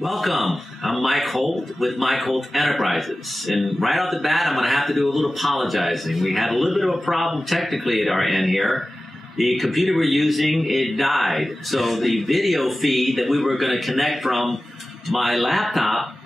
Welcome. I'm Mike Holt with Mike Holt Enterprises. And right off the bat, I'm going to have to do a little apologizing. We had a little bit of a problem technically at our end here. The computer we're using, it died. So the video feed that we were going to connect from my laptop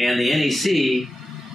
and the NEC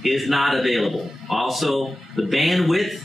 is not available. Also, the bandwidth,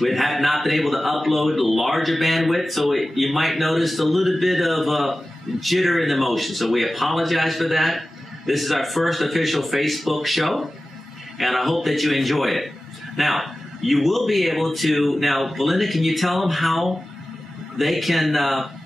we have not been able to upload the larger bandwidth, so it, you might notice a little bit of uh, jitter in the motion. So we apologize for that. This is our first official Facebook show, and I hope that you enjoy it. Now, you will be able to. Now, Belinda, can you tell them how they can uh,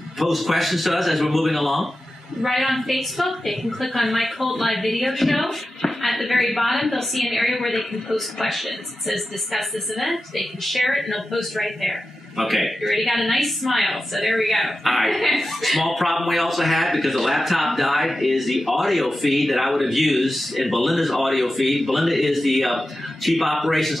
pose questions to us as we're moving along? Right on Facebook, they can click on Mike Holt Live Video Show. At the very bottom, they'll see an area where they can post questions. It says discuss this event. They can share it and they'll post right there. Okay. You already got a nice smile, so there we go. All right. Small problem we also had because the laptop died is the audio feed that I would have used in Belinda's audio feed. Belinda is the uh, Chief Operations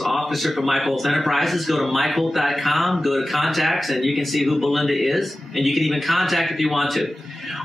Officer for Holt Enterprises. Go to MikeHolt.com, go to contacts, and you can see who Belinda is, and you can even contact if you want to.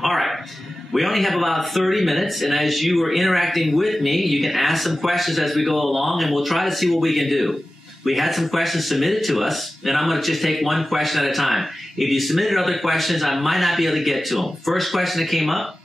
All right. We only have about 30 minutes, and as you are interacting with me, you can ask some questions as we go along, and we'll try to see what we can do we had some questions submitted to us, and I'm going to just take one question at a time. If you submitted other questions, I might not be able to get to them. First question that came up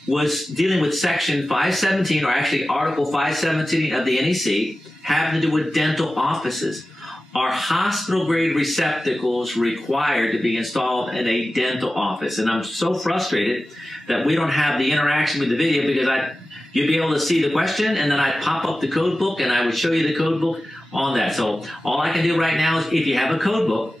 was dealing with Section 517, or actually Article 517 of the NEC, having to do with dental offices. Are hospital grade receptacles required to be installed in a dental office? And I'm so frustrated that we don't have the interaction with the video because I you'd be able to see the question and then I'd pop up the code book and I would show you the code book on that. So all I can do right now is if you have a code book,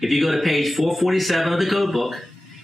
if you go to page 447 of the code book,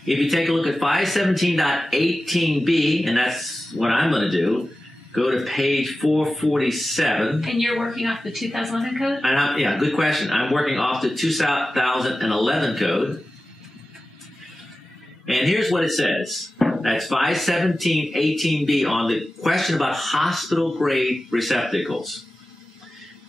if you take a look at 517.18b, and that's what I'm going to do, go to page 447. And you're working off the 2011 code? And I'm, yeah, good question. I'm working off the 2011 code. And here's what it says. That's 517.18b on the question about hospital grade receptacles.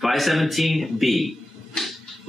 517B.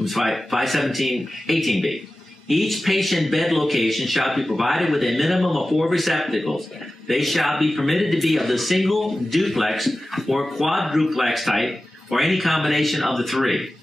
517 18B. Each patient bed location shall be provided with a minimum of four receptacles. They shall be permitted to be of the single, duplex, or quadruplex type, or any combination of the three.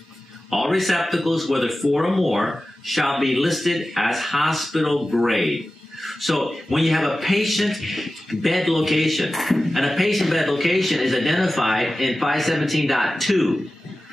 All receptacles, whether four or more, shall be listed as hospital grade. So when you have a patient bed location, and a patient bed location is identified in 517.2,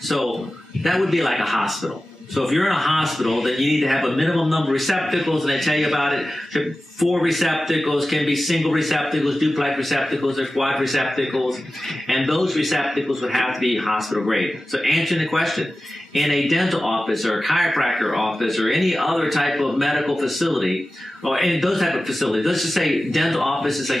so that would be like a hospital. So if you're in a hospital, then you need to have a minimum number of receptacles, and I tell you about it. Four receptacles can be single receptacles, duplex receptacles, or quad receptacles, and those receptacles would have to be hospital grade. So answering the question, in a dental office or a chiropractor office or any other type of medical facility, or in those type of facilities, let's just say dental offices and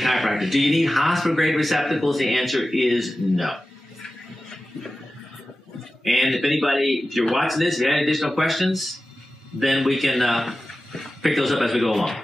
chiropractor, do you need hospital grade receptacles? The answer is no. And if anybody, if you're watching this, if you have additional questions, then we can uh, pick those up as we go along.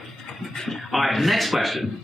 All right, next question.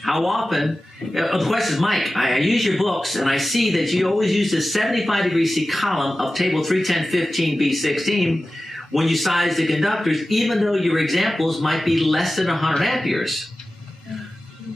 How often, uh, the question is, Mike, I, I, use your books and I see that you always use the 75 degree C column of table 31015B16 when you size the conductors, even though your examples might be less than 100 amperes.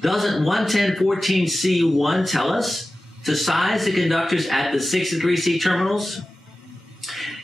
Doesn't 11014C1 tell us to size the conductors at the 6 degree C terminals.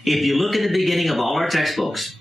If you look at the beginning of all our textbooks,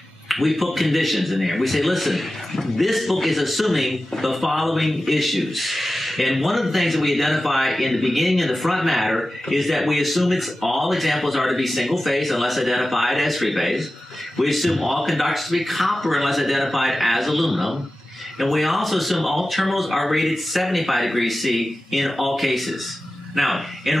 we put conditions in there. We say, listen, this book is assuming the following issues. And one of the things that we identify in the beginning in the front matter is that we assume it's all examples are to be single phase unless identified as three phase. We assume all conductors to be copper unless identified as aluminum. And we also assume all terminals are rated 75 degrees C in all cases. Now, in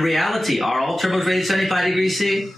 reality, are all terminals rated 75 degrees C?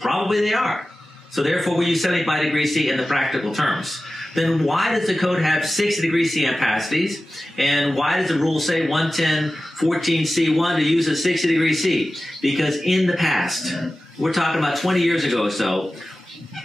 Probably they are. So therefore, we use 75 degrees C in the practical terms. Then why does the code have 60 degrees C ampacities? And why does the rule say 110 14C1 to use a 60 degrees C? Because in the past, we're talking about 20 years ago or so,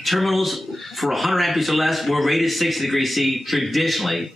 terminals for 100 amperes or less were rated 60 degrees C traditionally.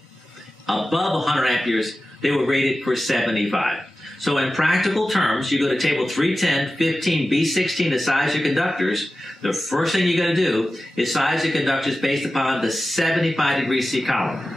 Above 100 amperes, they were rated for 75. So in practical terms, you go to table 310, 15, B16 to size your conductors. The first thing you're going to do is size the conductors based upon the 75 degree C column.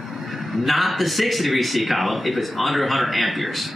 not the 60 degree C column if it's under 100 amperes.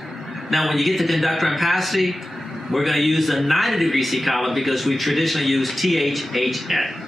Now, when you get to conductor ampacity, we're going to use the 90 degree C column because we traditionally use THHN.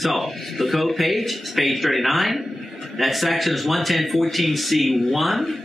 So, the code page is page 39. That section is 110.14C1,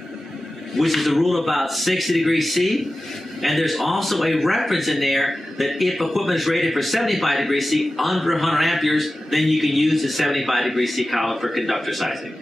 which is a rule about 60 degrees C. And there's also a reference in there that if equipment is rated for 75 degrees C under 100 amperes, then you can use the 75 degrees C column for conductor sizing.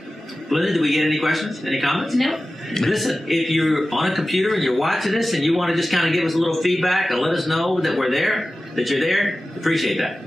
Belinda, did we get any questions? Any comments? Nope. Listen, if you're on a computer and you're watching this and you want to just kind of give us a little feedback and let us know that we're there, that you're there, appreciate that.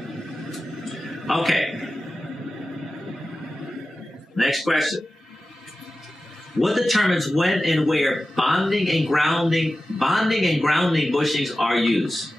Okay. Next question. What determines when and where bonding and grounding bonding and grounding bushings are used?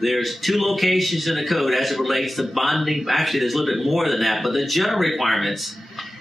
There's two locations in the code as it relates to bonding. Actually, there's a little bit more than that, but the general requirements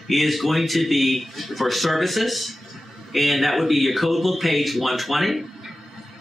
is going to be for services, and that would be your code book page 120,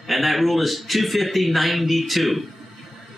and that rule is 25092.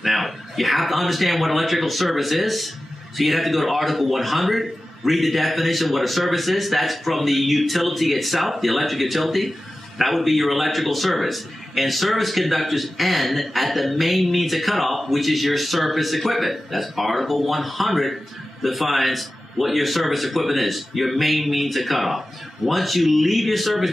Now, you have to understand what electrical service is, so you'd have to go to Article 100, read the definition what a service is. That's from the utility itself, the electric utility. That would be your electrical service. And service conductors end at the main means of cutoff, which is your service equipment. That's Article 100 defines what your service equipment is, your main means of cutoff. Once you leave your service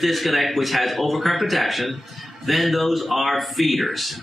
disconnect, which has overcurrent protection, then those are feeders.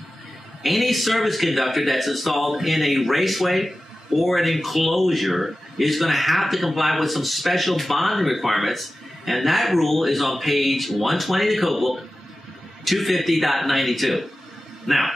Any service conductor that's installed in a raceway or an enclosure is going to have to comply with some special bonding requirements, and that rule is on page 120 of the code book, 250.92. Now,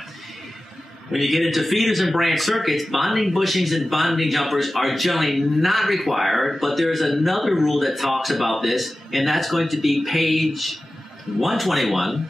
when you get into feeders and branch circuits, bonding bushings and bonding jumpers are generally not required, but there is another rule that talks about this, and that's going to be page 121,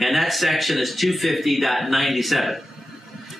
and that section is 250.97.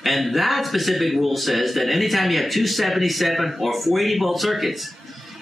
And that specific rule says that anytime you have 277 or 480 volt circuits,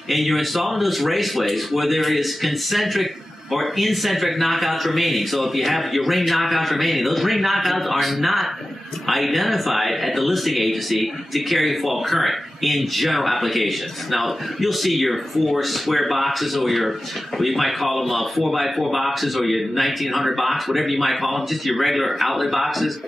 and you're installing those raceways where there is concentric or eccentric knockouts remaining. So if you have your ring knockouts remaining, those ring knockouts are not identified at the listing agency to carry fault current in general applications. Now you'll see your four square boxes or your, what you might call them uh, four by four boxes or your 1900 box, whatever you might call them, just your regular outlet boxes.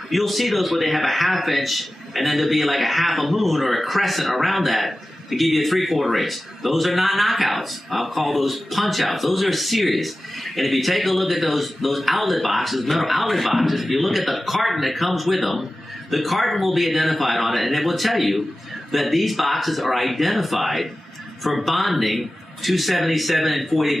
You'll see those where they have a half inch and then there'll be like a half a moon or a crescent around that to give you a three quarter inch. Those are not knockouts. I'll call those punch outs. Those are serious. And if you take a look at those those outlet boxes, metal outlet boxes, if you look at the carton that comes with them, the carton will be identified on it, and it will tell you that these boxes are identified for bonding 277 and 40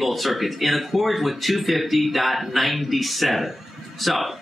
volt circuits in accordance with 250.97. So,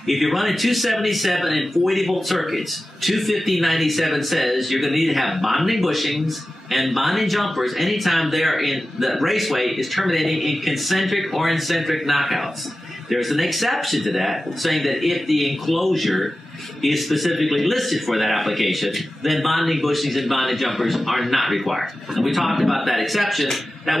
if you're running 277 and 480 volt circuits, 25097 says you're going to need to have bonding bushings and bonding jumpers anytime they're in the raceway is terminating in concentric or eccentric knockouts. There's an exception to that, saying that if the enclosure is specifically listed for that application, then bonding bushings and bonding jumpers are not required. And we talked about that exception. That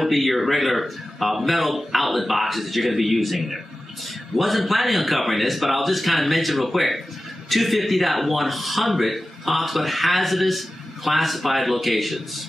would be your regular uh, metal outlet boxes that you're going to be using there. Wasn't planning on covering this, but I'll just kind of mention real quick. 250.100 talks about hazardous classified locations.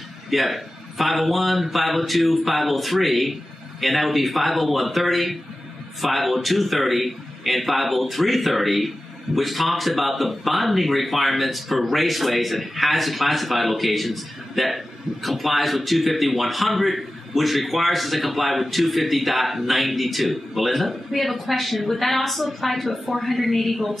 You have 501, 502, 503, and that would be 50130, 50230, and 50330, which talks about the bonding requirements for raceways and hazard classified locations that complies with 250.100 which requires us to comply with 250.92. Belinda? We have a question. Would that also apply to a 480 volt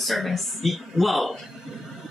service? Well,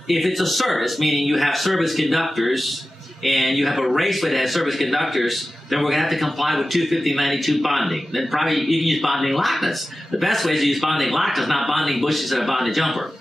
if it's a service, meaning you have service conductors and you have a raceway that has service conductors, then we're going to have to comply with 250.92 bonding. Then probably you can use bonding locknuts. The best way is to use bonding locknuts, not bonding bushes and a bonded jumper.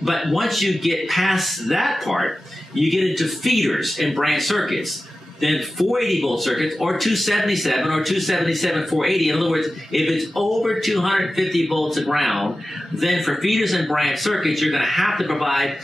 But once you get past that part, you get into feeders and branch circuits then 480 volt circuits or 277 or 277 480. In other words, if it's over 250 volts of ground, then for feeders and branch circuits, you're going to have to provide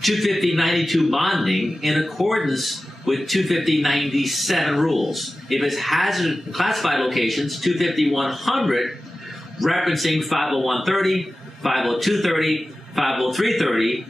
250-92 bonding in accordance with 250-97 rules. If it's hazard classified locations, 250-100 referencing 50130, 50230, 50330,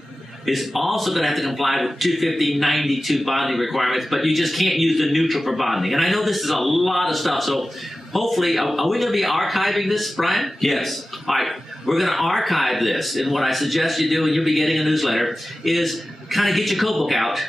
is also going to have to comply with 25092 bonding requirements, but you just can't use the neutral for bonding. And I know this is a lot of stuff, so hopefully, are, are we going to be archiving this, Brian? Yes. All right, we're going to archive this, and what I suggest you do, and you'll be getting a newsletter, is kind of get your code book out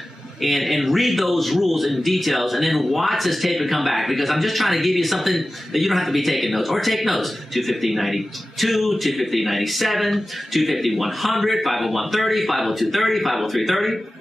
and, and read those rules in details, and then watch this tape and come back because I'm just trying to give you something that you don't have to be taking notes or take notes. 25092, 25097, 250 50130, 50230, 50330.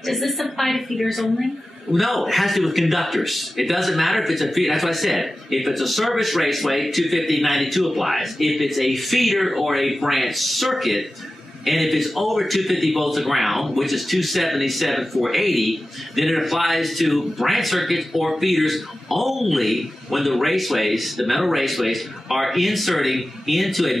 Does this apply to feeders only? No, it has to do with conductors. It doesn't matter if it's a feeder. That's what I said. If it's a service raceway, 25092 applies. If it's a feeder or a branch circuit, and if it's over 250 volts of ground, which is 277 480, then it applies to branch circuits or feeders only when the raceways, the metal raceways, are inserting into a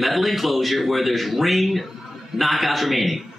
metal enclosure where there's ring knockouts remaining.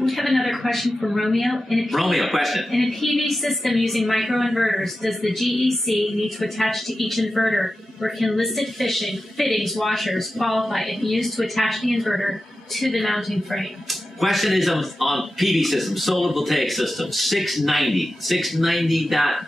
We have another question from Romeo. In a, P- Romeo, question. in a PV system using microinverters, does the GEC need to attach to each inverter, or can listed fishing, fittings washers qualify if used to attach the inverter to the mounting frame? Question is on, on PV system, solar voltaic system, 690. 690 dot,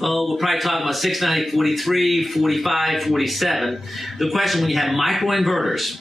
oh, we're probably talking about 690, 43, 45, 47. The question when you have microinverters,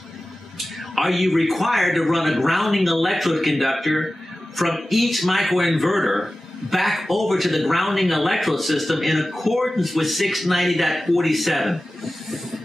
are you required to run a grounding electrode conductor from each microinverter back over to the grounding electrode system in accordance with 690.47?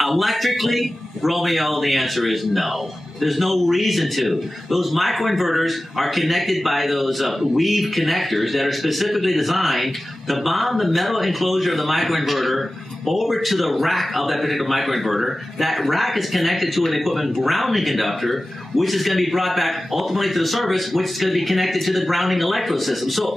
Electrically, Romeo, the answer is no. There's no reason to. Those microinverters are connected by those uh, WEEB connectors that are specifically designed to bond the metal enclosure of the microinverter over to the rack of that particular microinverter. That rack is connected to an equipment grounding conductor, which is going to be brought back ultimately to the service, which is going to be connected to the grounding electrode system. So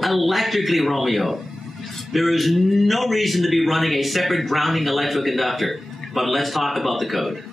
electrically, Romeo, there is no reason to be running a separate grounding electrode conductor. But let's talk about the code.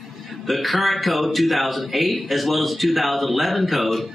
The current code, 2008, as well as the 2011 code,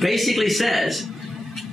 basically says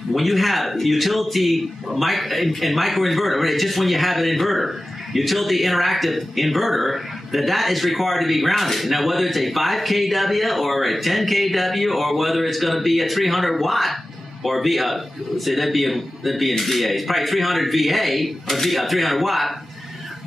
when you have utility mic- and, microinverter, just when you have an inverter, utility interactive inverter, that that is required to be grounded. Now, whether it's a 5 kW or a 10 kW, or whether it's going to be a 300 watt or be uh, say that'd be in, that'd be in VA, it's probably 300 VA or v, uh, 300 watt.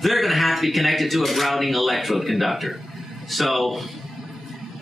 They're going to have to be connected to a grounding electrode conductor. So,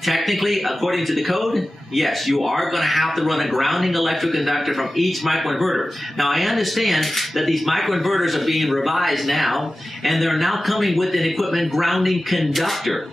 technically, according to the code, yes, you are going to have to run a grounding electrode conductor from each microinverter. Now, I understand that these microinverters are being revised now, and they're now coming with an equipment grounding conductor.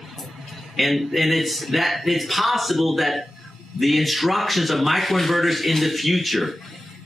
And, and it's that it's possible that the instructions of microinverters in the future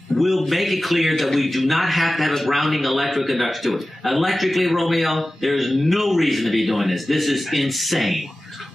will make it clear that we do not have to have a grounding electrode conductor to it. Electrically, Romeo, there's no reason to be doing this. This is insane.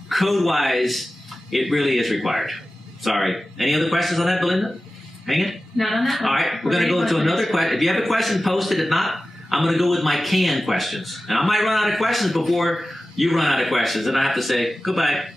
Code wise, it really is required. Sorry. Any other questions on that, Belinda? Hang it. Not on that All right, we're going to go to another question. If you have a question, post it. If not, I'm going to go with my canned questions. And I might run out of questions before you run out of questions, and I have to say goodbye.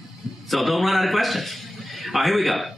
So don't run out of questions. All right, here we go.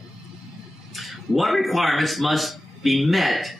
What requirements must be met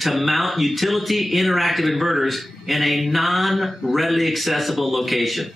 to mount utility interactive inverters in a non readily accessible location?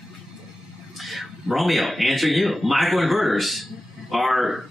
Romeo, answering you. Microinverters are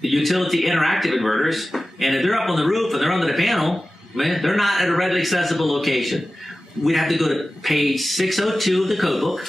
the utility interactive inverters, and if they're up on the roof and they're under the panel, man, they're not at a readily accessible location. We'd have to go to page 602 of the code book,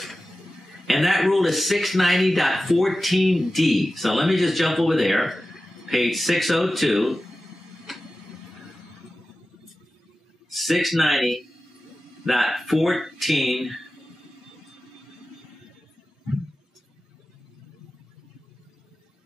and that rule is 690.14d. So let me just jump over there. Page 602. 690.14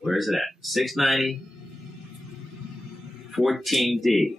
Where is it at? 690 14D.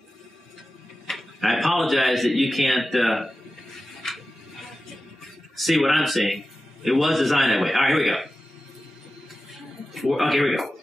I apologize that you can't uh, see what I'm seeing. It was designed that way. All right, here we go. Four, okay, here we go.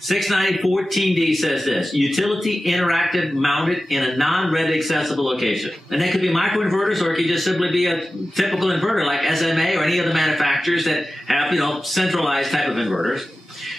690.14D says this utility interactive mounted in a non readily accessible location. And that could be microinverters or it could just simply be a typical inverter like SMA or any of the manufacturers that have, you know, centralized type of inverters.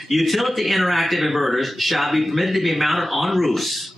Utility interactive inverters shall be permitted to be mounted on roofs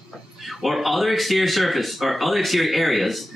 or other exterior surface or other exterior areas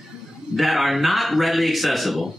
that are not readily accessible.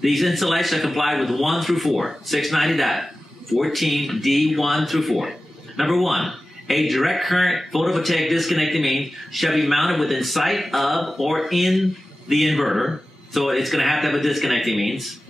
These installations comply with 1 through 4, 690.14 D1 through 4. Number one, a direct current photovoltaic disconnecting means shall be mounted within sight of or in the inverter. So it's going to have to have a disconnecting means.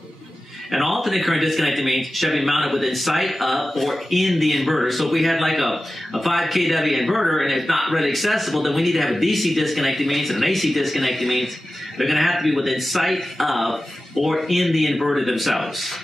An alternate current disconnecting means shall be mounted within sight of or in the inverter. So if we had like a, a 5 kW inverter and it's not really accessible, then we need to have a DC disconnecting means and an AC disconnecting means. They're going to have to be within sight of or in the inverter themselves.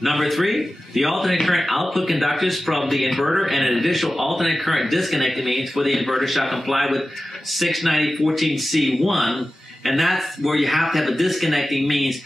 Number three, the alternate current output conductors from the inverter and an additional alternate current disconnecting means for the inverter shall comply with 690.14c1, and that's where you have to have a disconnecting means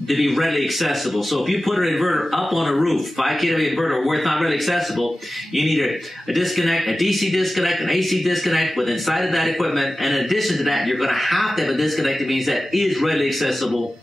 to be readily accessible. So if you put an inverter up on a roof, 5 kW inverter, where it's not readily accessible, you need a, a, disconnect, a DC disconnect, an AC disconnect with inside of that equipment. And in addition to that, you're going to have to have a disconnect that means that is readily accessible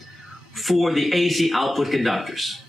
for the AC output conductors.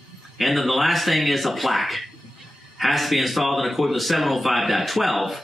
And then the last thing is a plaque. Has to be installed in accordance with 705.12.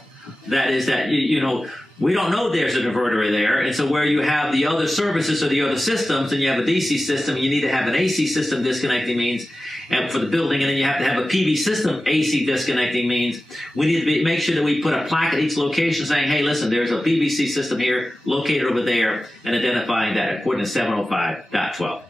That is that, you, you know, we don't know there's an inverter there. And so where you have the other services or the other systems and you have a DC system, you need to have an AC system disconnecting means and for the building, and then you have to have a PV system AC disconnecting means we need to be, make sure that we put a plaque at each location saying, hey, listen, there's a PVC system here located over there and identifying that according to 705.12.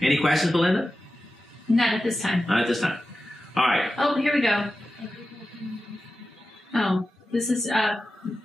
Any questions, Belinda? Not at this time. Not at this time. All right. Oh, here we go. Oh, this is uh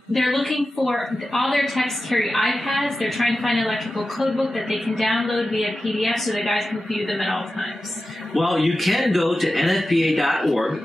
they're looking for all their techs carry iPads. They're trying to find an electrical code book that they can download via PDF so the guys can view them at all times. Well, you can go to nfpa.org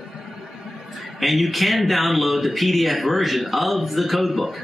and you can download the PDF version of the code book.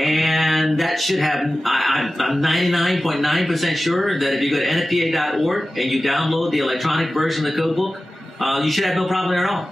And that should have, I, am 99.9% sure that if you go to nfpa.org and you download the electronic version of the code book, uh, you should have no problem there at all.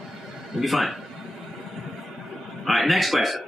It'll be fine. All right, next question.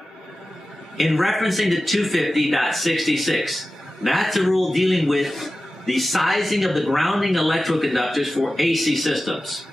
In referencing to 250.66, that's a rule dealing with the sizing of the grounding electrode conductors for AC systems.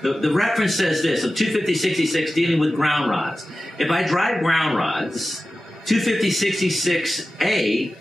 The, the reference says this of 250.66 dealing with ground rods. If I drive ground rods, 250.66a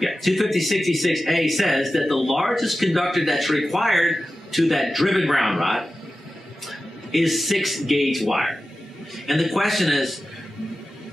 yeah, 250.66a says that the largest conductor that's required to that driven ground rod is 6 gauge wire. And the question is,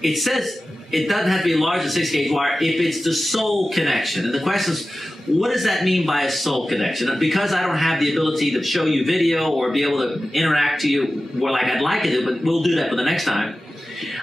it says it doesn't have to be larger 6 gauge wire if it's the sole connection. And the question is, what does that mean by a sole connection? Because I don't have the ability to show you video or be able to interact to you well, like I'd like to but we'll do that for the next time.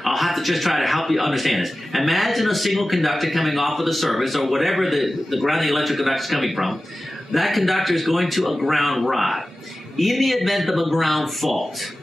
I'll have to just try to help you understand this. Imagine a single conductor coming off of the service or whatever the, the grounding electric conductor is coming from. That conductor is going to a ground rod. In the event of a ground fault,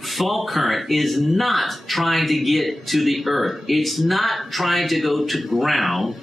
fault current is not trying to get to the earth. It's not trying to go to ground.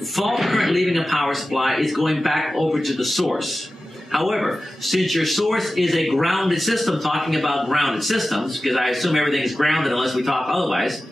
Fault current leaving a power supply is going back over to the source. However, since your source is a grounded system, talking about grounded systems, because I assume everything is grounded unless we talk otherwise,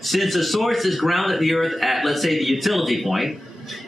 since the source is grounded the earth at, let's say, the utility point,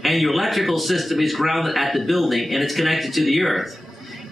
and your electrical system is grounded at the building and it's connected to the earth,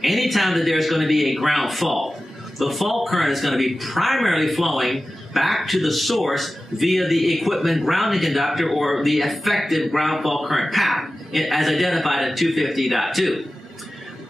anytime that there's going to be a ground fault, the fault current is going to be primarily flowing back to the source via the equipment grounding conductor or the effective ground fault current path as identified in 250.2.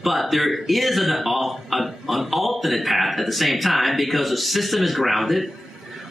But there is an, an, alternate path at the same time because the system is grounded,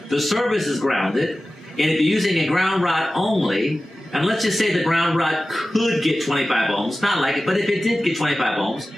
the service is grounded, and if you're using a ground rod only, and let's just say the ground rod could get 25 ohms, not like it, but if it did get 25 ohms,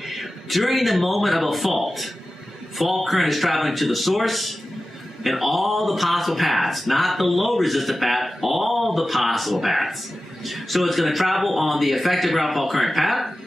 during the moment of a fault, fault current is traveling to the source and all the possible paths, not the low resistant path, all the possible paths. So it's going to travel on the effective ground fault current path,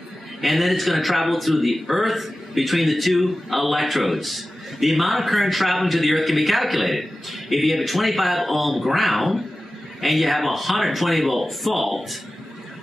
and then it's going to travel through the earth between the two electrodes. The amount of current traveling to the earth can be calculated. If you have a 25 ohm ground and you have a 120 volt fault,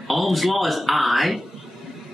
Ohm's law is I,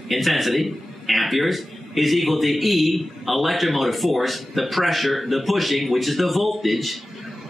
intensity, amperes, is equal to E, electromotive force, the pressure, the pushing, which is the voltage,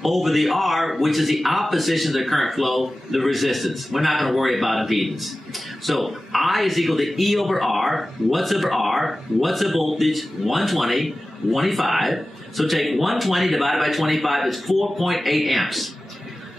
over the R, which is the opposition of the current flow, the resistance. We're not going to worry about impedance. So I is equal to E over R. What's over R? What's the voltage? 120, 25. So take 120 divided by 25 is 4.8 amps.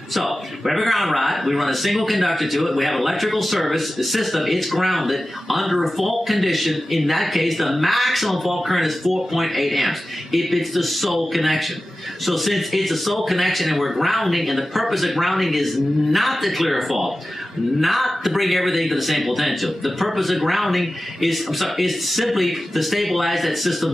So we have a ground rod. We run a single conductor to it. We have electrical service system. It's grounded under a fault condition. In that case, the maximum fault current is 4.8 amps if it's the sole connection. So since it's a sole connection and we're grounding, and the purpose of grounding is not to clear a fault, not to bring everything to the same potential. The purpose of grounding is I'm sorry, is simply to stabilize that system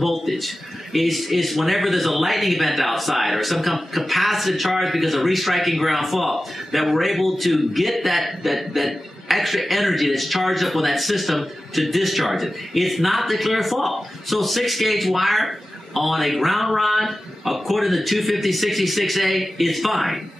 voltage is, is whenever there's a lightning event outside or some com- capacitive charge because of restriking ground fault, that we're able to get that, that, that extra energy that's charged up on that system to discharge it. It's not the clear fault. So six gauge wire on a ground rod, according to 250-66A, it's fine.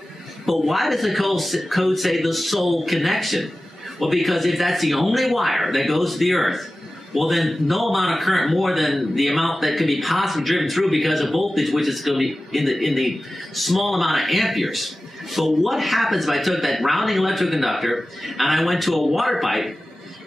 But why does the code say the sole connection? Well, because if that's the only wire that goes to the earth, well then no amount of current more than the amount that could be possibly driven through because of voltage, which is going to be in the in the small amount of amperes. But what happens if I took that grounding electric conductor and I went to a water pipe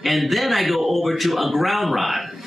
and then I go over to a ground rod?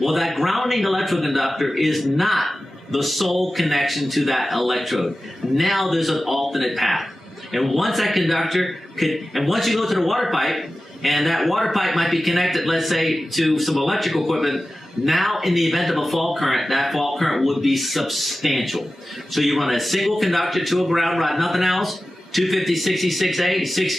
Well, that grounding electric conductor is not the sole connection to that electrode. Now there's an alternate path. And once that conductor could, and once you go to the water pipe, and that water pipe might be connected, let's say, to some electrical equipment. Now, in the event of a fault current, that fault current would be substantial. So you run a single conductor to a ground rod, nothing else. 250 66A, six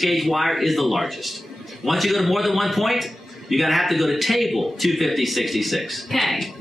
gauge wire is the largest. Once you go to more than one point, you're to have to go to table 250 66. Okay.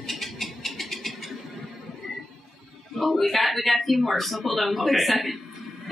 Oh, we got we got a few more. So hold on, one quick Okay. second.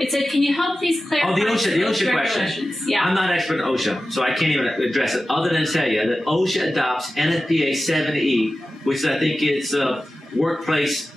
It said, can you help please clarify? Oh, the OSHA, the OSHA question. Yeah. I'm not an expert in OSHA, so I can't even address it, other than tell you that OSHA adopts NFPA 70E, which I think is uh, workplace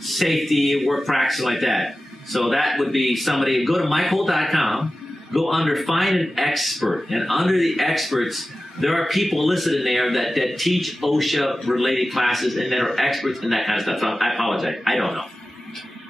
safety, work practice, like that. So that would be somebody, go to MikeHolt.com, go under find an expert, and under the experts, there are people listed in there that, that teach OSHA related classes and that are experts in that kind of stuff. So I apologize. I don't know.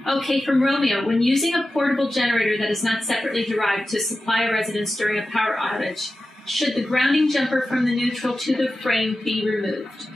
Okay, from Romeo, when using a portable generator that is not separately derived to supply a residence during a power outage, should the grounding jumper from the neutral to the frame be removed?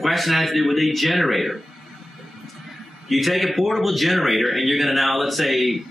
Question has to do with a generator. You take a portable generator and you're going to now, let's say,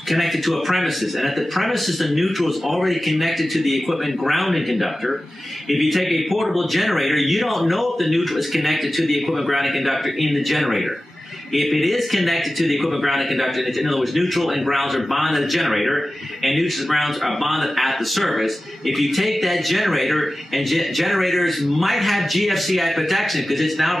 connect it to a premises. And at the premises, the neutral is already connected to the equipment grounding conductor. If you take a portable generator, you don't know if the neutral is connected to the equipment grounding conductor in the generator. If it is connected to the equipment grounding conductor, in other words, neutral and grounds are bonded at the generator, and neutral and grounds are bonded at the service. If you take that generator, and ge- generators might have GFCI protection because it's now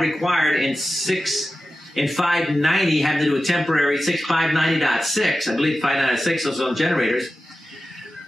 required in six in 590 having to do a temporary 6590.6, I believe 596 is on generators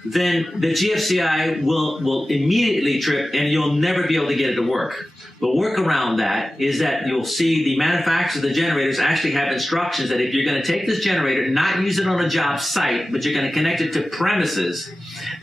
then the GFCI will will immediately trip and you'll never be able to get it to work. The work around that is that you'll see the manufacturers of the generators actually have instructions that if you're going to take this generator, not use it on a job site, but you're going to connect it to premises,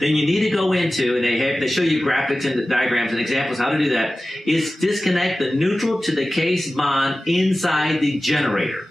then you need to go into and they have they show you graphics and diagrams and examples how to do that. Is disconnect the neutral to the case bond inside the generator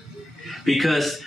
because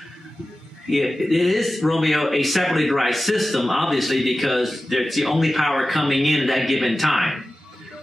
it it is Romeo a separately derived system, obviously, because it's the only power coming in at that given time.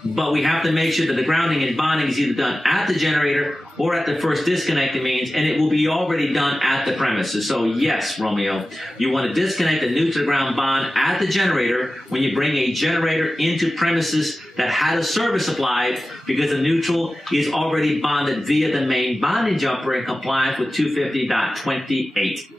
But we have to make sure that the grounding and bonding is either done at the generator or at the first disconnecting means, and it will be already done at the premises. So yes, Romeo, you want to disconnect the neutral ground bond at the generator when you bring a generator into premises that had a service applied because the neutral is already bonded via the main bonding jumper in compliance with 250.28.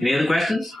Any other questions?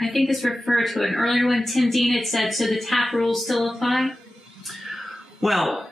I think this referred to an earlier one. Tim Dean had said, so the tap rules still apply? Well,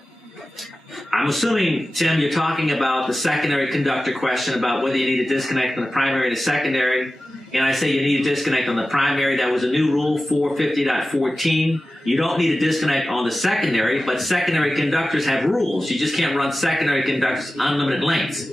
I'm assuming, Tim, you're talking about the secondary conductor question about whether you need to disconnect from the primary to secondary. And I say you need to disconnect on the primary. That was a new rule, 450.14. You don't need to disconnect on the secondary, but secondary conductors have rules. You just can't run secondary conductors unlimited lengths.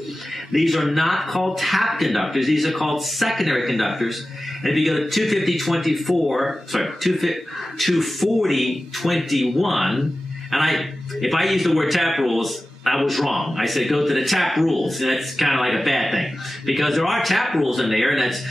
These are not called tap conductors. These are called secondary conductors. If you go to 250.24, sorry, 240.21, and I, if I use the word tap rules, I was wrong. I said go to the tap rules. And that's kind of like a bad thing because there are tap rules in there, and that's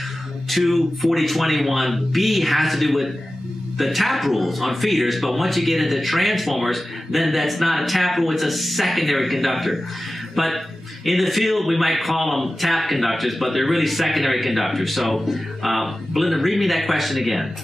240.21b has to do with the tap rules on feeders. But once you get into transformers, then that's not a tap rule; it's a secondary conductor. But In the field, we might call them tap conductors, but they're really secondary conductors. So, uh, Belinda, read me that question again.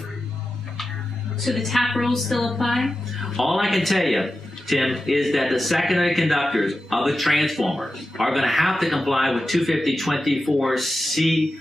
So the tap rules still apply? All I can tell you, Tim, is that the secondary conductors of a transformer are going to have to comply with 250-24C,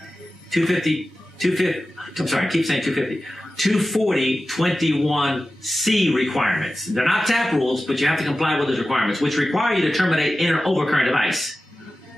250, 250, I'm sorry, I keep saying 250, 240-21C requirements. They're not tap rules, but you have to comply with those requirements, which require you to terminate in overcurrent device,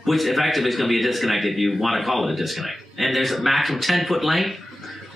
which effectively is going to be a disconnect if you want to call it a disconnect. And there's a maximum 10 foot length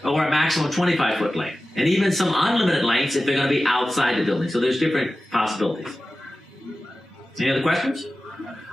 or a maximum 25 foot length. And even some unlimited lengths if they're going to be outside the building. So there's different possibilities. Any other questions?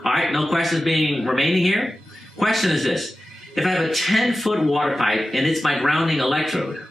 All right, no questions being remaining here. Question is this. If I have a 10 foot water pipe and it's my grounding electrode,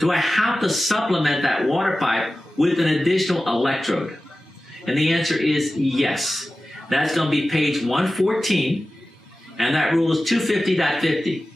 do I have to supplement that water pipe with an additional electrode? And the answer is yes. That's going to be page 114, and that rule is 250.50.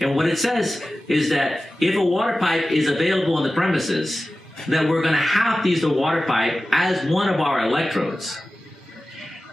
And what it says is that if a water pipe is available on the premises, that we're going to have to use the water pipe as one of our electrodes.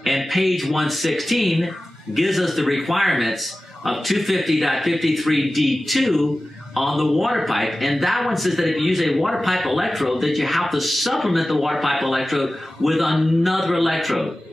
And page 116 gives us the requirements of 250.53D2 on the water pipe. And that one says that if you use a water pipe electrode, that you have to supplement the water pipe electrode with another electrode.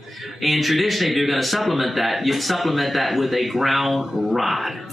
And traditionally, if you're going to supplement that, you'd supplement that with a ground rod.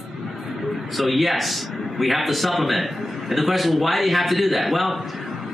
So yes, we have to supplement it. And the question, well, why do you have to do that? Well,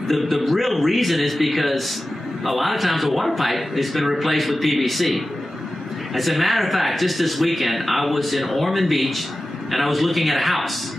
the, the real reason is because a lot of times a water pipe has been replaced with PVC. As a matter of fact, just this weekend, I was in Ormond Beach and I was looking at a house.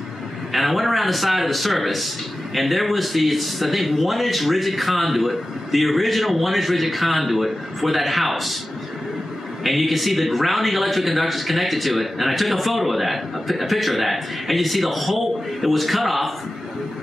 And I went around the side of the service and there was this, I think, one inch rigid conduit, the original one inch rigid conduit for that house and you can see the grounding electric conductors connected to it. And I took a photo of that, a, picture of that, and you see the whole. It was cut off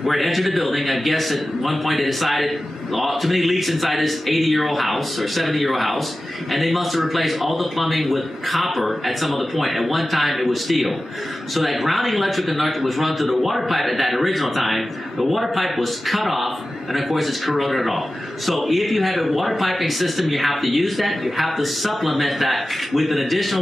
where it entered the building. I guess at one point they decided too many leaks inside this 80-year-old house or 70-year-old house, and they must have replaced all the plumbing with copper at some other point. At one time, it was steel. So that grounding electric conductor was run through the water pipe at that original time. The water pipe was cut off, and of course, it's corroded all. So if you have a water piping system, you have to use that. You have to supplement that with an additional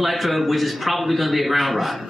electrode, which is probably going to be a ground rod.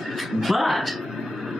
But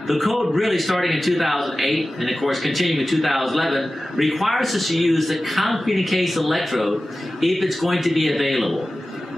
the code really starting in 2008 and of course continuing in 2011 requires us to use the concrete encased electrode if it's going to be available.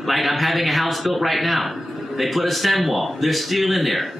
Like I'm having a house built right now. They put a stem wall. There's steel in there.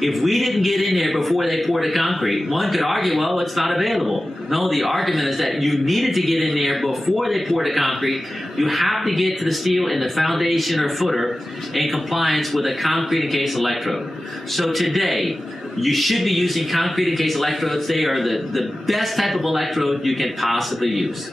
If we didn't get in there before they poured the concrete, one could argue, well, it's not available. No, the argument is that you needed to get in there before they poured the concrete. You have to get to the steel in the foundation or footer in compliance with a concrete encased electrode. So today, you should be using concrete encased electrodes. They are the, the best type of electrode you can possibly use.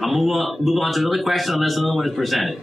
I'll move on, move on to another question unless another one is presented.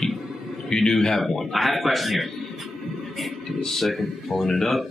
You do have one. I have a question here. Give a second, pulling it up.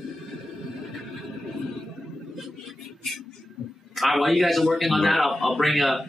All right, while you guys are working on that, I'll, I'll bring a,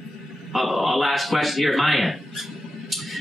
a, a last question here at my end.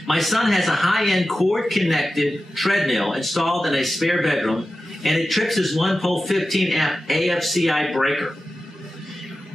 My son has a high-end cord-connected treadmill installed in a spare bedroom, and it trips his one-pole 15 amp AFCI breaker.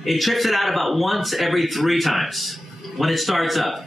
It trips it out about once every three times when it starts up.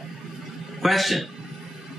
Question: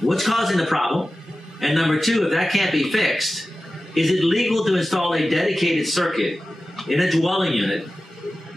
What's causing the problem? And number two, if that can't be fixed, is it legal to install a dedicated circuit in a dwelling unit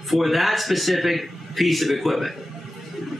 for that specific piece of equipment?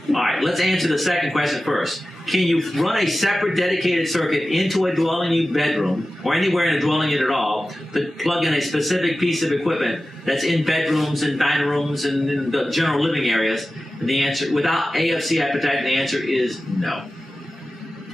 All right, let's answer the second question first. Can you run a separate dedicated circuit into a dwelling unit bedroom or anywhere in a dwelling unit at all to plug in a specific piece of equipment that's in bedrooms and dining rooms and in the general living areas? And the answer, without AFCI protection, the answer is no.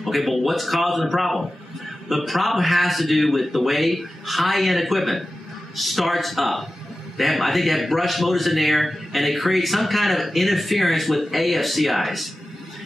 Okay, but what's causing the problem? The problem has to do with the way high-end equipment starts up. They have, I think they have brush motors in there, and they create some kind of interference with AFCIs.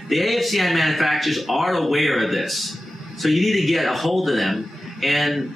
The AFCI manufacturers are aware of this, so you need to get a hold of them, and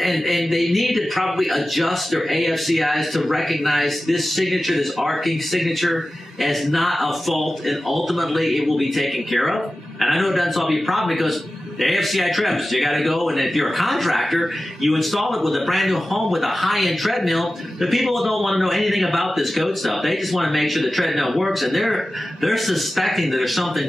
and and they need to probably adjust their AFCIs to recognize this signature, this arcing signature, as not a fault, and ultimately it will be taken care of. And I know it doesn't solve your problem because the AFCI trips. You got to go, and if you're a contractor, you install it with a brand new home with a high-end treadmill. The people don't want to know anything about this code stuff. They just want to make sure the treadmill works, and they're they're suspecting that there's something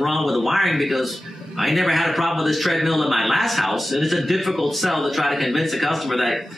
wrong with the wiring because I never had a problem with this treadmill in my last house, and it's a difficult sell to try to convince a customer that,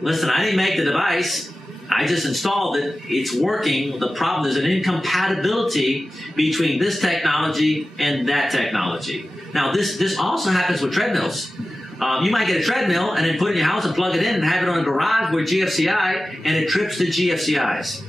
listen, I didn't make the device. I just installed it. It's working. The problem is an incompatibility between this technology and that technology. Now, this this also happens with treadmills. Um, you might get a treadmill and then put it in your house and plug it in and have it on a garage with GFCI, and it trips the GFCIs.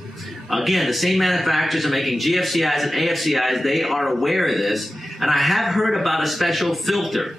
Again, the same manufacturers are making GFCIs and AFCIs. They are aware of this, and I have heard about a special filter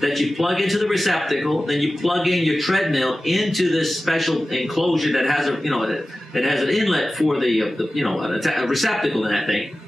that you plug into the receptacle, then you plug in your treadmill into this special enclosure that has a you know that has an inlet for the, uh, the you know a, a receptacle in that thing,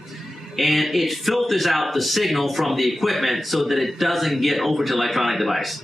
and it filters out the signal from the equipment so that it doesn't get over to electronic device.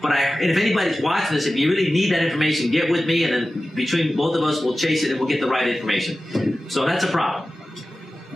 But I, and if anybody's watching this, if you really need that information, get with me, and then between both of us, we'll chase it and we'll get the right information. So that's a problem.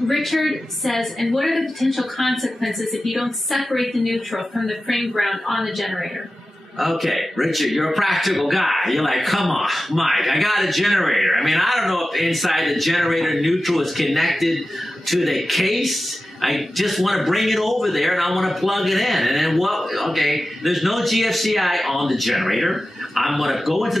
Richard says, and what are the potential consequences if you don't separate the neutral from the frame ground on the generator? Okay, Richard, you're a practical guy. You're like, come on, Mike, I got a generator. I mean, I don't know if inside the generator neutral is connected to the case. I just want to bring it over there and I want to plug it in. And then what? Okay, there's no GFCI on the generator. I'm going to go into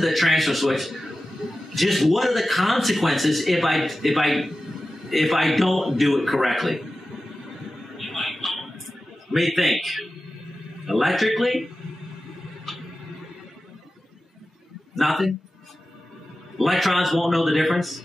the transfer switch. Just what are the consequences if I if I if I don't do it correctly? Let me think. Electrically, nothing. Electrons won't know the difference.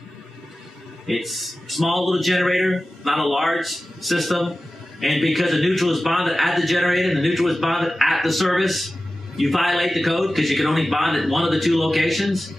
It's small little generator, not a large system. And because the neutral is bonded at the generator and the neutral is bonded at the service, you violate the code because you can only bond at one of the two locations.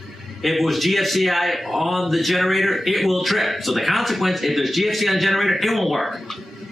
If it was GFCI on the generator, it will trip. So the consequence, if there's GFCI on the generator, it won't work.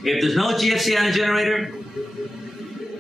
If there's no GFCI on the generator,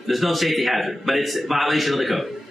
there's no safety hazard, but it's violation of the code.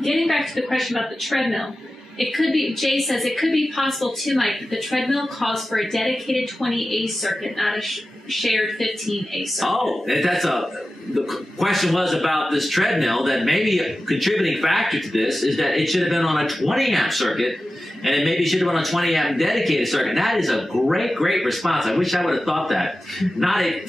Getting back to the question about the treadmill, it could be, Jay says, it could be possible too, Mike, that the treadmill calls for a dedicated 20A circuit, not a sh- shared 15A circuit. Oh, that's a. The question was about this treadmill that maybe a contributing factor to this is that it should have been on a 20 amp circuit and it maybe should have been on a 20 amp dedicated circuit. That is a great, great response. I wish I would have thought that. Not a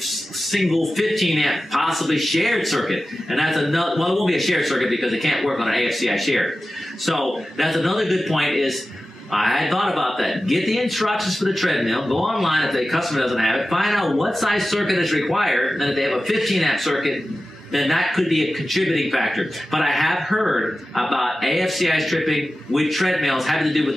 single 15 amp, possibly shared circuit. And that's another, well, it won't be a shared circuit because it can't work on an AFCI shared. So that's another good point is I had thought about that. Get the instructions for the treadmill. Go online if the customer doesn't have it. Find out what size circuit is required. Then if they have a 15 amp circuit, then that could be a contributing factor. But I have heard about AFCI tripping with treadmills having to do with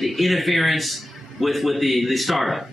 the interference with, with the, the startup.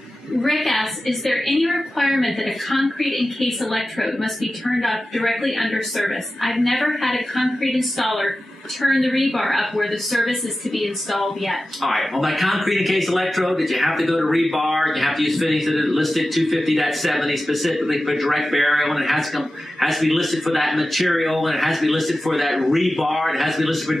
Rick asks, is there any requirement that a concrete encased electrode must be turned off directly under service? I've never had a concrete installer turn the rebar up where the service is to be installed yet. All right, on that concrete encased electrode, did you have to go to rebar? You have to use fittings that are listed 250.70 specifically for direct burial, and it has to come has to be listed for that material, and it has to be listed for that rebar, it has to be listed for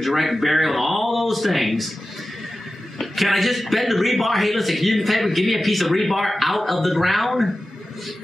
direct burial, and all those things. Can I just bend the rebar? Hey, listen, can you do me a favor? Give me a piece of rebar out of the ground?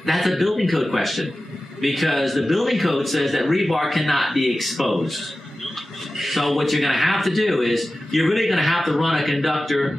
That's a building code question. Because the building code says that rebar cannot be exposed. So what you're going to have to do is you're really going to have to run a conductor.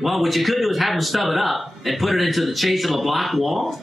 Well, what you could do is have them stub it up and put it into the chase of a block wall,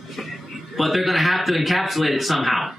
but they're going to have to encapsulate it somehow.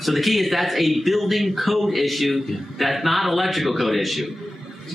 So the key is that's a building code issue. That's not electrical code issue.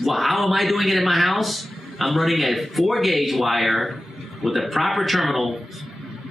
Well, how am I doing it in my house? I'm running a four gauge wire with a proper terminal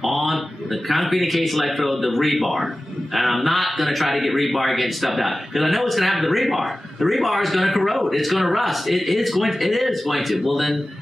on the concrete encased electrode, the rebar. And I'm not going to try to get rebar getting stubbed out because I know what's going to happen to the rebar. The rebar is going to corrode. It's going to rust. It is going. To, it is going to. Well, then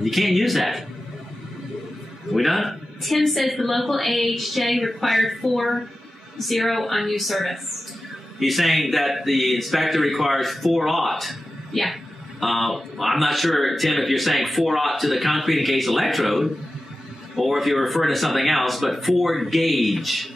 you can't use that. we done? Tim says the local AHJ required four zero on new service. He's saying that the inspector requires four aught. Yeah. Uh, I'm not sure, Tim, if you're saying four aught to the concrete encased electrode, or if you're referring to something else, but four gauge,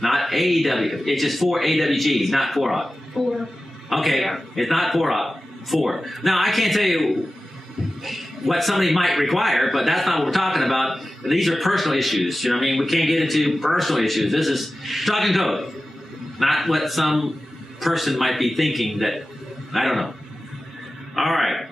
not AW. It's just four AWGs, not four aught. Four. Okay, Yeah. it's not four aught. Four. Now I can't tell you what somebody might require, but that's not what we're talking about. These are personal issues. You know what I mean? We can't get into personal issues. This is talking code, not what some person might be thinking that I don't know. All right.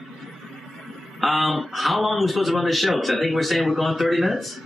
Um, how long are we supposed to run this show? Because I think we're saying we're going 30 minutes.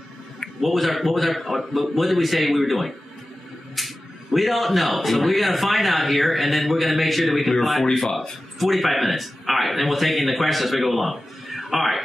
What was our what was our what did we say we were doing? We don't know. So we're going to find out here, and then we're going to make sure that we can We were 45. 45 minutes. All right, then we'll take in the questions as we go along. All right.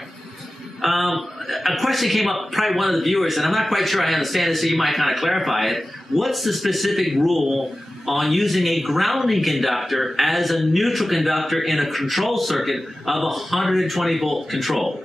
Um, a question came up, probably one of the viewers, and I'm not quite sure I understand it, so you might kind of clarify it. What's the specific rule on using a grounding conductor as a neutral conductor in a control circuit of 120 volt control?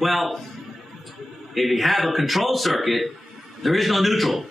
Well, if you have a control circuit, there is no neutral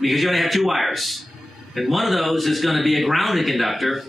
because you only have two wires. And one of those is going to be a grounded conductor,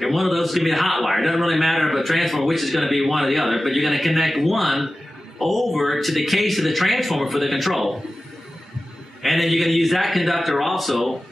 and one of those is going to be a hot wire. It doesn't really matter if a transformer which is going to be one or the other, but you're going to connect one over to the case of the transformer for the control. And then you're going to use that conductor also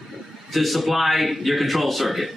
to supply your control circuit,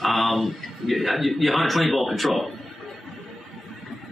um, your, your 120 volt control.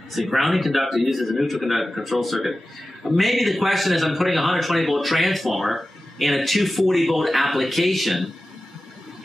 So grounding conductor uses a neutral conductor control circuit. Maybe the question is I'm putting a 120 volt transformer in a 240 volt application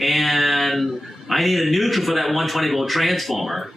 and I need a neutral for that 120 volt transformer.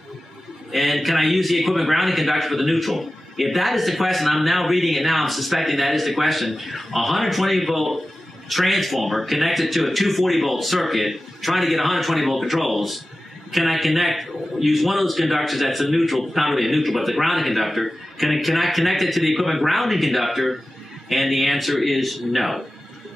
And can I use the equipment grounding conductor for the neutral? If that is the question, I'm now reading it now, I'm suspecting that is the question. A 120 volt transformer connected to a 240 volt circuit, trying to get 120 volt controls. Can I connect, use one of those conductors that's a neutral, not really a neutral, but the grounding conductor? Can I, can I connect it to the equipment grounding conductor? And the answer is no.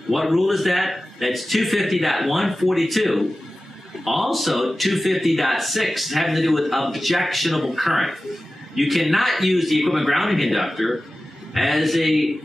What rule is that? That's 250.142. Also, 250.6 having to do with objectionable current. You cannot use the equipment grounding conductor as a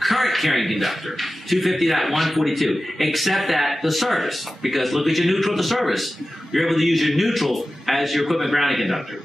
current carrying conductor. 250.142. Except at the service. Because look at your neutral at the service. You're able to use your neutral as your equipment grounding conductor.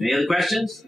Any other questions?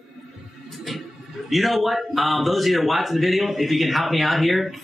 You know what? Um, those of you that are watching the video, if you can help me out here,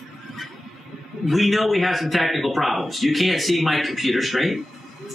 we know we have some technical problems. You can't see my computer screen.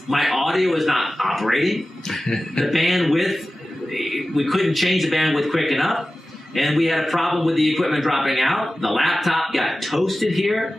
My audio is not operating. the bandwidth, we couldn't change the bandwidth quick enough. And we had a problem with the equipment dropping out. The laptop got toasted here.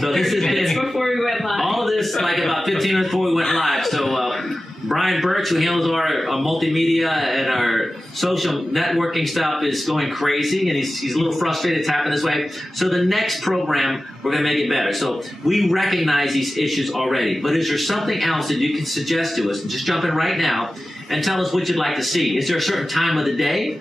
So this has Minutes been before we went live. all of this like about 15 minutes before we went live. So uh, Brian Birch, who handles our, our multimedia and our social networking stuff, is going crazy, and he's, he's a little frustrated it's happened this way. So the next program, we're going to make it better. So we recognize these issues already, but is there something else that you can suggest to us? Just jump in right now and tell us what you'd like to see. Is there a certain time of the day?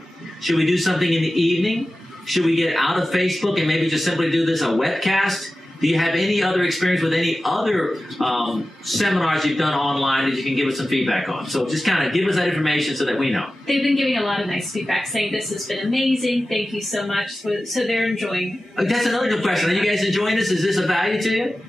Should we do something in the evening? Should we get out of Facebook and maybe just simply do this a webcast? Do you have any other experience with any other um, seminars you've done online that you can give us some feedback on? So just kind of give us that information so that we know. They've been giving a lot of nice feedback, saying this has been amazing. Thank you so much. So they're enjoying. Uh, That's another good question. Are you guys enjoying this? Is this a value to you?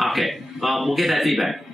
Okay, um, we'll get that feedback.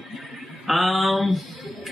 Um,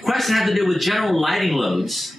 question had to do with general lighting loads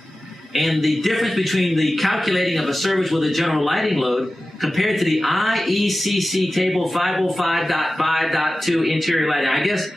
and the difference between the calculating of a service with a general lighting load compared to the IECC table 505.5.2 interior lighting. I guess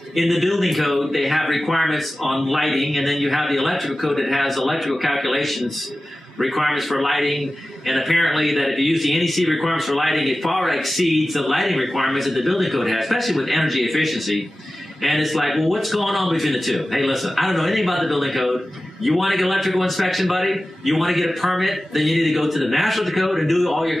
in the building code they have requirements on lighting, and then you have the electrical code that has electrical calculations requirements for lighting. And apparently, that if you use the NEC requirements for lighting, it far exceeds the lighting requirements that the building code has, especially with energy efficiency. And it's like, well, what's going on between the two? Hey, listen, I don't know anything about the building code. You want to get electrical inspection, buddy? You want to get a permit? Then you need to go to the National Code and do all your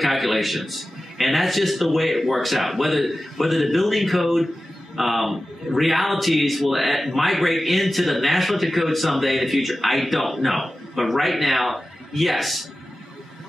calculations. And that's just the way it works out. Whether whether the building code um, realities will uh, migrate into the National Code someday in the future, I don't know. But right now, yes.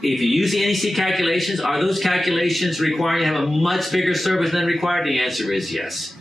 If you use the NEC calculations, are those calculations requiring you have a much bigger service than required? The answer is yes.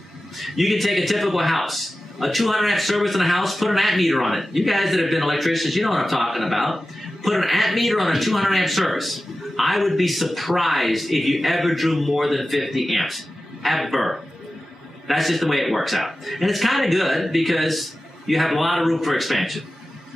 You can take a typical house, a 200 amp service in a house, put an amp meter on it. You guys that have been electricians, you know what I'm talking about. Put an amp meter on a 200 amp service. I would be surprised if you ever drew more than 50 amps. Ever. That's just the way it works out. And it's kind of good because you have a lot of room for expansion.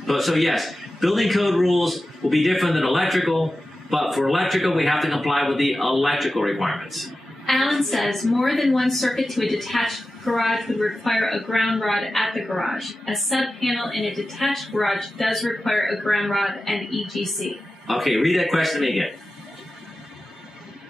But so yes, building code rules will be different than electrical, but for electrical we have to comply with the electrical requirements. Alan says more than one circuit to a detached garage would require a ground rod at the garage. A sub panel in a detached garage does require a ground rod and EGC. Okay, read that question again.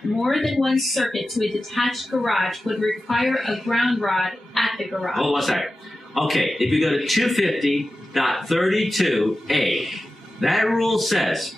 More than one circuit to a detached garage would require a ground rod at the garage. Hold on one second. Okay, if you go to 250.32a, that rule says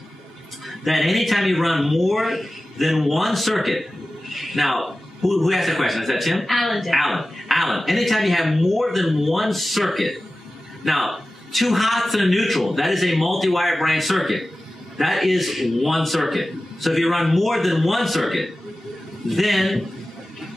that anytime you run more than one circuit, now Who, who asked that question? Is that Tim? Alan did. Alan. Anytime you have more than one circuit, now two hots and a neutral, that is a multi-wire branch circuit. That is one circuit. So if you run more than one circuit, then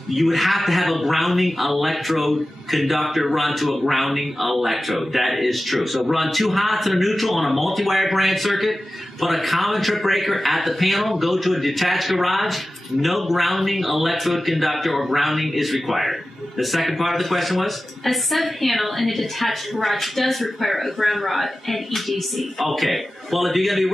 you would have to have a grounding electrode conductor run to a grounding electrode. That is true. So run two hots and a neutral on a multi-wire branch circuit, put a common trip breaker at the panel, go to a detached garage, no grounding electrode conductor or grounding is required. The second part of the question was? A sub panel in a detached garage does require a ground rod and EGC. Okay. Well, if you're going to be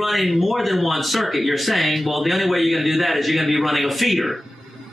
running more than one circuit, you're saying, well, the only way you're going to do that is you're going to be running a feeder.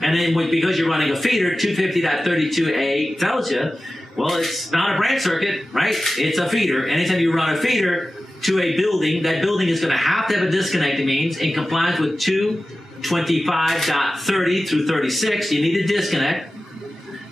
And then with, because you're running a feeder, 250.32a tells you, well, it's not a branch circuit, right? It's a feeder. Anytime you run a feeder to a building, that building is going to have to have a disconnect. It means in compliance with 225.30 through 36, you need a disconnect.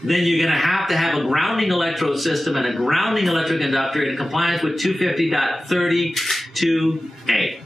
Then you're going to have to have a grounding electrode system and a grounding electrode conductor in compliance with 250.32a.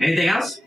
Anything else?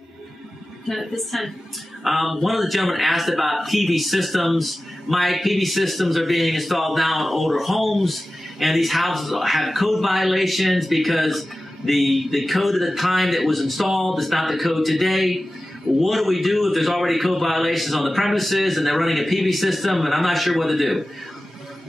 Not at this time. Um, one of the gentlemen asked about PV systems. My PV systems are being installed now in older homes, and these houses have code violations because the the code at the time that was installed is not the code today. What do we do if there's already code violations on the premises and they're running a PV system and I'm not sure what to do?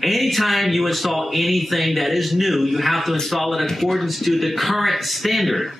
Anytime you install anything that is new, you have to install it in accordance to the current standard.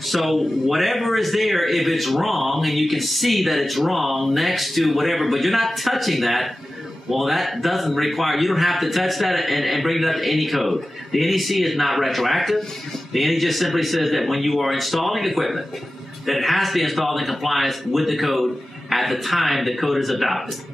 So whatever is there, if it's wrong, and you can see that it's wrong next to whatever, but you're not touching that, well, that doesn't require, you don't have to touch that and, and bring it up to any code. The NEC is not retroactive. The NEC just simply says that when you are installing equipment, that it has to be installed in compliance with the code at the time the code is adopted.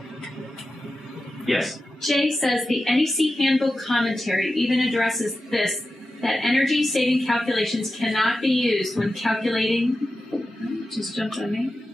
Yes. Jay says the NEC handbook commentary even addresses this that energy saving calculations cannot be used when calculating just jumped on me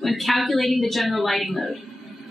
when calculating the general lighting load.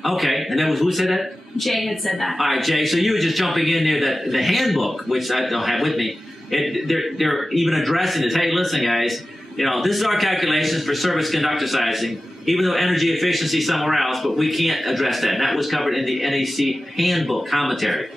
Okay, and that was who said that? Jay had said that. All right, Jay. So you were just jumping in there that the handbook, which I don't have with me, it, they're they're even addressing this. Hey, listen, guys. You know, this is our calculations for service conductor sizing. Even though energy efficiency somewhere else, but we can't address that. And That was covered in the NEC handbook commentary.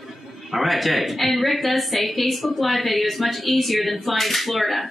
All right, Jay. And Rick does say Facebook Live video is much easier than flying to Florida.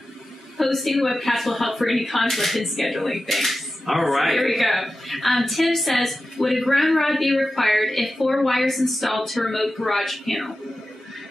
Posting the webcast will help for any conflict in scheduling things. All right. Here we go. Um, Tim says, would a ground rod be required if four wires installed to remote garage panel?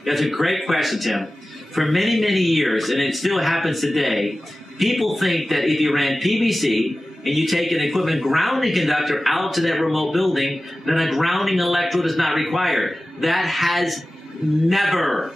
That's a great question, Tim. For many, many years, and it still happens today, people think that if you ran PVC and you take an equipment grounding conductor out to that remote building, then a grounding electrode is not required. That has never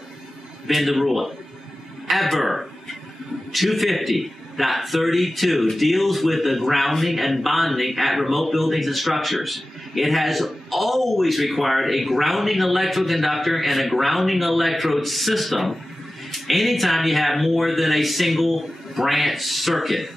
been the rule. Ever. 250.32 deals with the grounding and bonding at remote buildings and structures. It has always required a grounding electrode conductor and a grounding electrode system anytime you have more than a single branch circuit.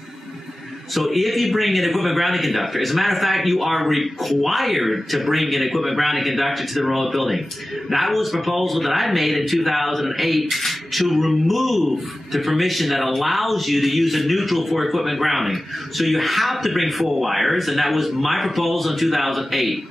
So if you bring an equipment grounding conductor, as a matter of fact, you are required to bring an equipment grounding conductor to the remote building. That was a proposal that I made in 2008 to remove the permission that allows you to use a neutral for equipment grounding. So you have to bring four wires, and that was my proposal in 2008.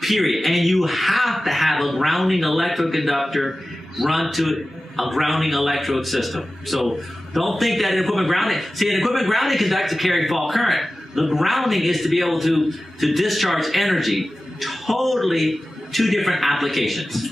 Period. And you have to have a grounding electrode conductor run to a grounding electrode system. So don't think that an equipment grounding. See, an equipment grounding conductor carry fault current. The grounding is to be able to to discharge energy. Totally two different applications.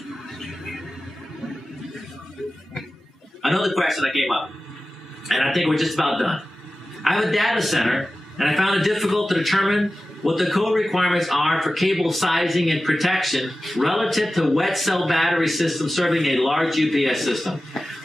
Another question that came up, and I think we're just about done. I have a data center, and I found it difficult to determine what the code requirements are for cable sizing and protection relative to wet cell battery systems serving a large UPS system.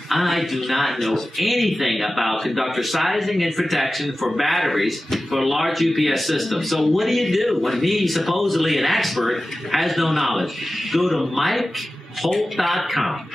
I do not know anything about conductor sizing and protection for batteries for large UPS system. So what do you do when me, supposedly an expert, has no knowledge? Go to MikeHolt.com.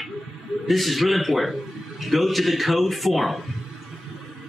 This is really important. Go to the code forum.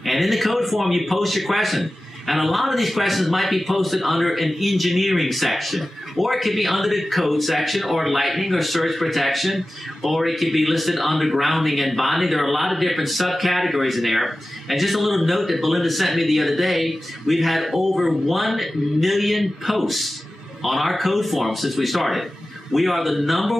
And in the code forum, you post your question. And a lot of these questions might be posted under an engineering section, or it could be under the code section, or lightning or surge protection, or it could be listed under grounding and bonding. There are a lot of different subcategories in there. And just a little note that Belinda sent me the other day we've had over 1 million posts on our code forum since we started. We are the number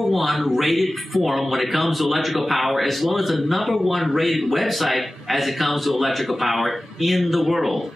one rated forum when it comes to electrical power, as well as the number one rated website as it comes to electrical power in the world.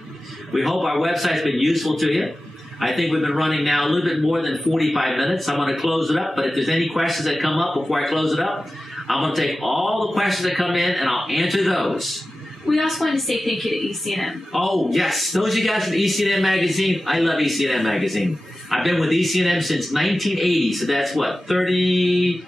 We hope our website's been useful to you. I think we've been running now a little bit more than 45 minutes. I'm going to close it up, but if there's any questions that come up before I close it up, I'm going to take all the questions that come in and I'll answer those. We also want to say thank you to EC&M. Oh, yes. Those of you guys from EC&M Magazine, I love EC&M Magazine. I've been with EC&M since 1980, so that's what, 32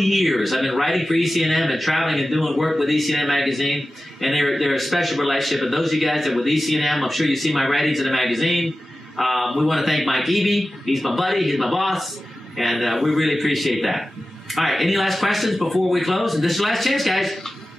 years. I've been writing for EC&M and traveling and doing work with EC&M Magazine, and they're, they're a special relationship. And those of you guys that are with EC&M, I'm sure you see my writings in the magazine. Um, we want to thank Mike Eby. He's my buddy, he's my boss, and uh, we really appreciate that. All right, any last questions before we close? And this is your last chance, guys.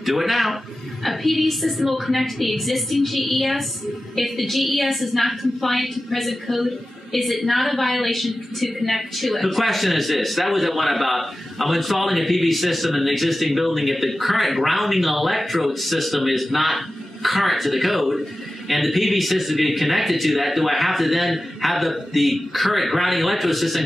Do it now. A PV system will connect to the existing GES. If the GES is not compliant to present code, is it not a violation to connect to it? The question is this: That was the one about I'm installing a PV system in an existing building. If the current grounding electrode system is not current to the code, and the PV system is connected to that, do I have to then have the, the current grounding electrode system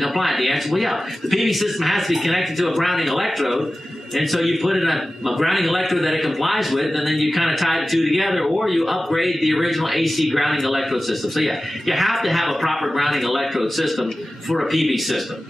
compliant? The answer, well, yeah. The PV system has to be connected to a grounding electrode, and so you put in a, a grounding electrode that it complies with, and then you kind of tie the two together, or you upgrade the original AC grounding electrode system. So yeah, you have to have a proper grounding electrode system for a PV system.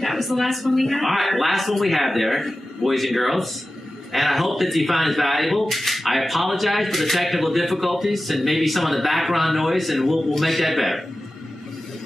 That was the last one we had. All right, last one we have there, boys and girls. And I hope that you found it valuable. I apologize for the technical difficulties and maybe some of the background noise, and we'll, we'll make that better.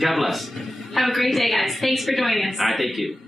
God bless. Have a great day, guys. Thanks for joining us. All right, thank you.